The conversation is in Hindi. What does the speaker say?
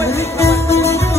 बोलिए